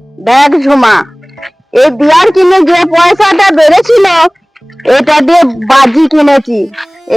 দেখ ঝুমা এই বিয়ার কিনে যে পয়সাটা বেড়েছিল এটা দিয়ে বাজি কিনেছি।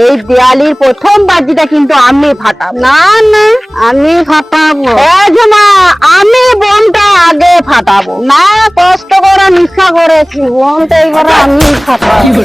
এই দেয়ালির প্রথম বাজিটা কিন্তু আমি ফাটাবো। না না আমি ফাটাবো। ঝুমা আমি বোমটা আগে ফাটাবো। না কষ্ট করে নিশা করেছি। বোমটা এবার আমি ফাটাবো।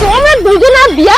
তোমরা দুজনা বিয়ার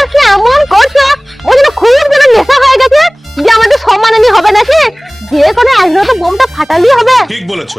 যে কোনো একজন তো বোমটা ফাটালেই হবে। ঠিক বলেছ।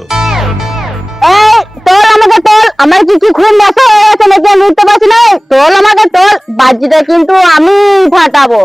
এই তোল আমাকে তোল। আমার কি কি খুব নেশা হয়ে গেছে নাকি আমি উঠতে পারছি না। তোল আমাকে তোল। বাজিটা কিন্তু আমি ফাটাবো।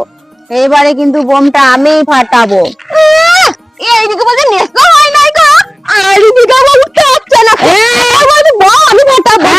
এবারে কিন্তু বোমটা আমি ফাটাবো। এইদিকে বলতে নেশা হয় নাই গো। আর এদিকে উঠতে হচ্ছে না। বলতে বল আমি ফাটাবো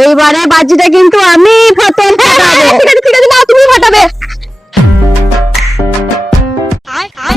এইবারে বাজিটা কিন্তু আমি প্রথম ফাটাবো ঠিক আছে ঠিক আছে না তুমি ফাটাবে।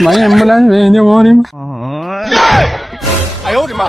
买也不能，买也不能。哎呦我的妈！